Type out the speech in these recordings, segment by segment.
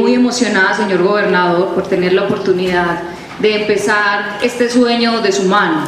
Muy emocionada, señor gobernador, por tener la oportunidad de empezar este sueño de su mano.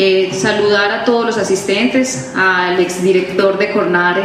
Eh, saludar a todos los asistentes, al exdirector de Cornare,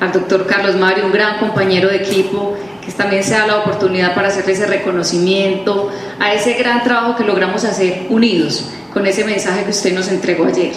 al doctor Carlos Mario, un gran compañero de equipo, que también se da la oportunidad para hacerle ese reconocimiento a ese gran trabajo que logramos hacer unidos con ese mensaje que usted nos entregó ayer.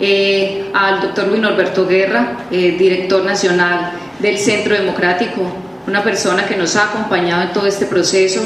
Eh, al doctor Luis Norberto Guerra, eh, director nacional del Centro Democrático, una persona que nos ha acompañado en todo este proceso,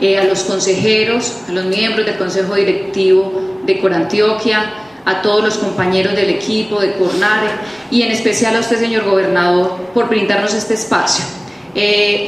eh, a los consejeros, a los miembros del Consejo Directivo de Corantioquia, a todos los compañeros del equipo de Cornare y en especial a usted, señor gobernador, por brindarnos este espacio.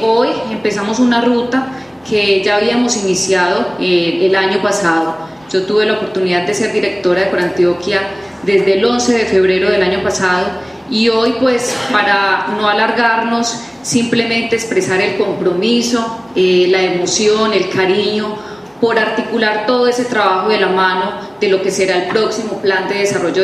hoy empezamos una ruta que ya habíamos iniciado el año pasado. Yo tuve la oportunidad de ser directora de Corantioquia desde el 11 de febrero del año pasado y hoy pues para no alargarnos simplemente expresar el compromiso, eh, la emoción, el cariño por articular todo ese trabajo de la mano de lo que será el próximo plan de desarrollo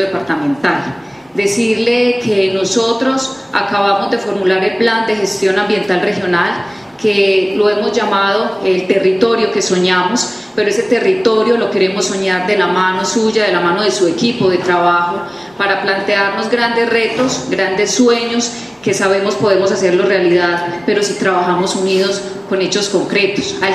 departamental. Decirle que nosotros acabamos de formular el plan de gestión ambiental regional que lo hemos llamado el territorio que soñamos, pero ese territorio lo queremos soñar de la mano suya, de la mano de su equipo de trabajo, para plantearnos grandes retos, grandes sueños que sabemos podemos hacerlo realidad, pero si trabajamos unidos con hechos concretos. Al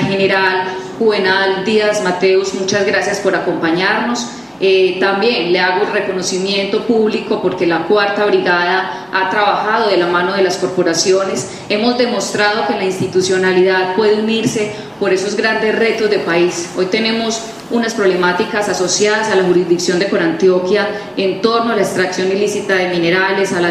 general Juvenal Díaz Mateus, muchas gracias por acompañarnos. Eh, también le hago reconocimiento público porque la cuarta brigada ha trabajado de la mano de las corporaciones. Hemos demostrado que la institucionalidad puede unirse por esos grandes retos de país. Hoy tenemos unas problemáticas asociadas a la jurisdicción de Corantioquia en torno a la extracción ilícita de minerales, a la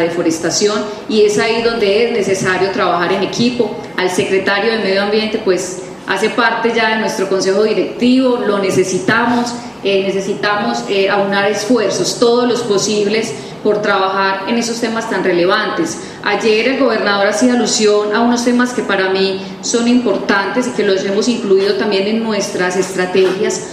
deforestación y es ahí donde es necesario trabajar en equipo. Al secretario de Medio Ambiente pues hace parte ya de nuestro consejo directivo, lo necesitamos eh, necesitamos eh, aunar esfuerzos, todos los posibles, por trabajar en esos temas tan relevantes. Ayer el gobernador hacía alusión a unos temas que para mí son importantes y que los hemos incluido también en nuestras estrategias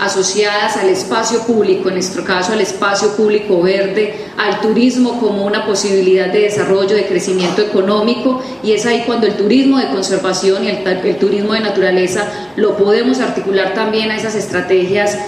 asociadas al espacio público, en nuestro caso al espacio público verde, al turismo como una posibilidad de desarrollo, de crecimiento económico y es ahí cuando el turismo de conservación y el, el turismo de naturaleza lo podemos articular también a esas estrategias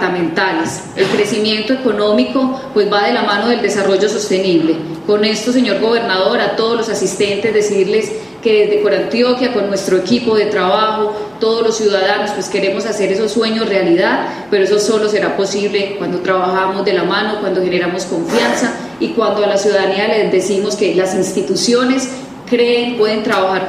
departamentales. El crecimiento económico pues va de la mano del desarrollo sostenible. Con esto, señor gobernador, a todos los asistentes, decirles que desde Corantioquia, con nuestro equipo de trabajo, todos los ciudadanos, pues queremos hacer esos sueños realidad, pero eso solo será posible cuando trabajamos de la mano, cuando generamos confianza y cuando a la ciudadanía les decimos que las instituciones creen, pueden trabajar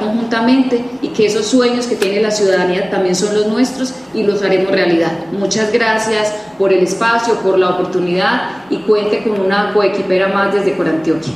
conjuntamente y que esos sueños que tiene la ciudadanía también son los nuestros y los haremos realidad. Muchas gracias por el espacio, por la oportunidad y cuente con una coequipera más desde Corantioquia.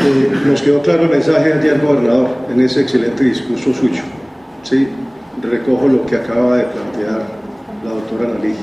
Eh, nos quedó claro el mensaje ayer, gobernador, en ese excelente discurso suyo. Sí, recojo lo que acaba de plantear la doctora Analí.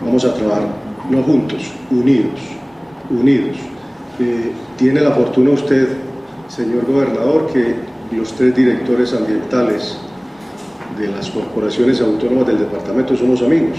Vamos a trabajar no juntos, unidos, unidos. Eh, tiene la fortuna usted señor gobernador, que los tres directores ambientales de las corporaciones autónomas del departamento somos amigos.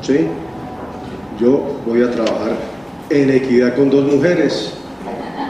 ¿sí? Yo voy a trabajar en equidad con dos mujeres,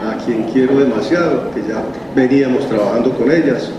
a quien quiero demasiado, que ya veníamos trabajando con ellas,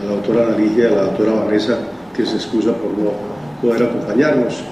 a la doctora Analigia y a la doctora Vanessa, que se excusa por no poder acompañarnos.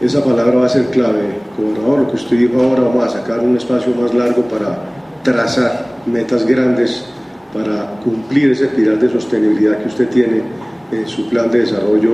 Esa palabra va a ser clave, gobernador, lo que usted dijo ahora, vamos a sacar un espacio más largo para trazar metas grandes para cumplir ese pilar de sostenibilidad que usted tiene en su plan de desarrollo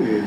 eh, eh,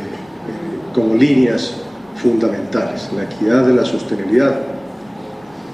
como líneas fundamentales, la equidad de la sostenibilidad,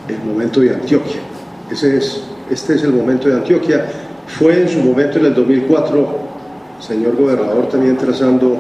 el momento de Antioquia. Ese es, este es el momento de Antioquia. Fue en su momento en el 2004, señor gobernador, también trazando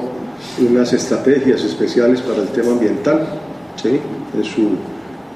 unas estrategias especiales para el tema ambiental, ¿sí? en su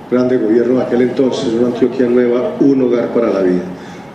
plan de gobierno de aquel entonces, una Antioquia nueva, un hogar para la vida.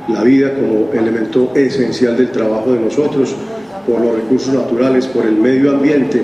La vida como elemento esencial del trabajo de nosotros, por los recursos naturales, por el medio ambiente,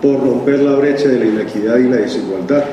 por romper la brecha de la inequidad y la desigualdad.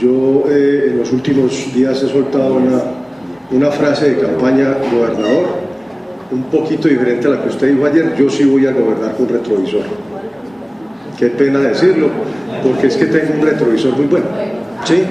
Yo eh, en los últimos días he soltado una, una frase de campaña gobernador, un poquito diferente a la que usted dijo ayer, yo sí voy a gobernar con retrovisor. Qué pena decirlo, porque es que tengo un retrovisor muy bueno. ¿sí?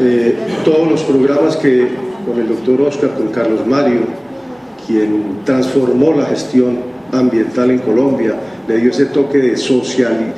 Eh, todos los programas que con el doctor Oscar, con Carlos Mario, quien transformó la gestión ambiental en Colombia, le dio ese toque de social,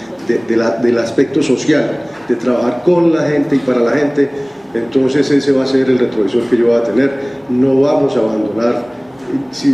del aspecto social, de trabajar con la gente y para la gente, entonces ese va a ser el retrovisor que yo voy a tener. No vamos a abandonar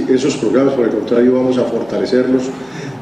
esos programas, por el contrario, vamos a fortalecerlos.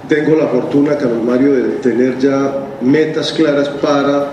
Tengo la fortuna, Carlos Mario, de tener ya metas claras para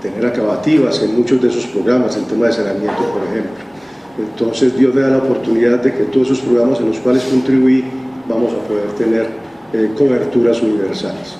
tener acabativas en muchos de esos programas, el tema de saneamiento, por ejemplo. Entonces Dios me da la oportunidad de que todos esos programas en los cuales contribuí vamos a poder tener eh, coberturas universales.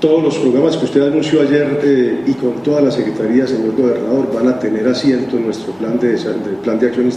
Todos los programas que usted anunció ayer eh, y con toda la Secretaría, señor Gobernador, van a tener asiento en nuestro plan de, plan de acción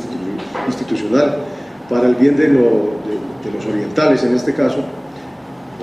institucional para el bien de, de los orientales en este caso,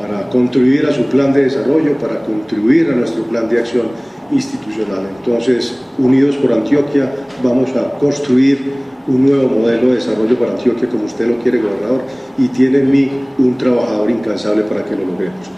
para contribuir a su plan de desarrollo, para contribuir a nuestro plan de acción institucional. Entonces, unidos por Antioquia, vamos a construir un nuevo modelo de desarrollo para Antioquia como usted lo quiere, gobernador, y tiene en mí un trabajador incansable para que lo logremos.